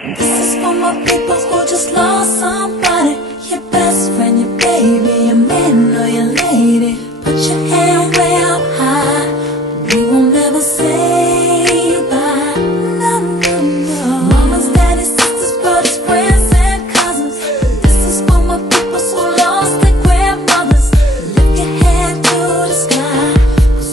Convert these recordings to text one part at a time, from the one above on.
This is for my people who just lost somebody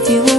if you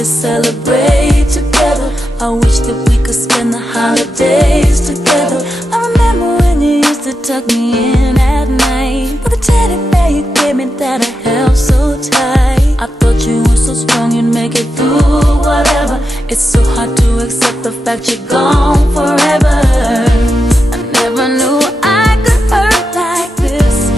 to celebrate together. I wish that we could spend the holidays together. I remember when you used to tuck me in at night. But the teddy bear you gave me that I held so tight. I thought you were so strong you'd make it through whatever. It's so hard to accept the fact you're gone forever.